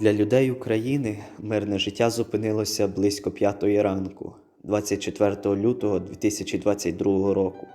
Для людей України мирне життя зупинилося близько п'ятої ранку, 24 лютого 2022 року.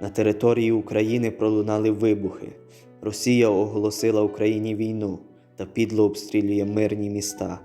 На території України пролунали вибухи. Росія оголосила Україні війну та підло обстрілює мирні міста.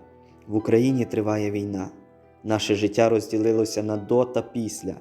В Україні триває війна. Наше життя розділилося на до та після.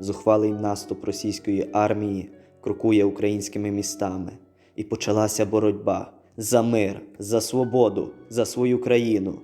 Зухвалий наступ російської армії крокує українськими містами, і почалася боротьба за мир, за свободу, за свою країну.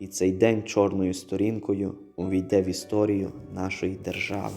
І цей день чорною сторінкою увійде в історію нашої держави.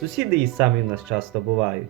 Сусіди і самі в нас часто бувають,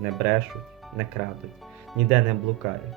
не брешуть, не крадуть, ніде не блукають.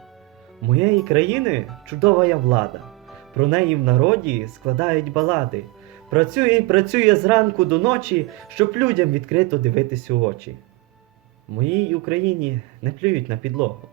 Моєї країни чудова я влада. Про неї в народі складають балади. Працює і працює зранку до ночі, щоб людям відкрито дивитись у очі. Моїй Україні не плюють на підлогу,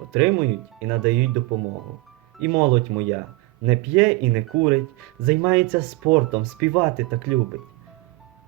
отримують і надають допомогу. І молодь моя не п'є і не курить, займається спортом, співати так любить.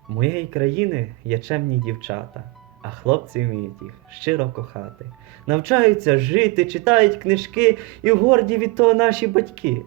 Моєї країни є чемні дівчата, а хлопці вміють їх щиро кохати. Навчаються жити, читають книжки і горді від того наші батьки.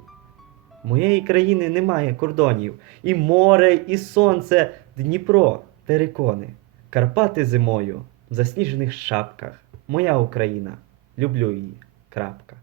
Моєї країни немає кордонів, і море, і сонце, Дніпро, терикони, Карпати зимою в засніжених шапках. Моя Україна, люблю її. Крапка.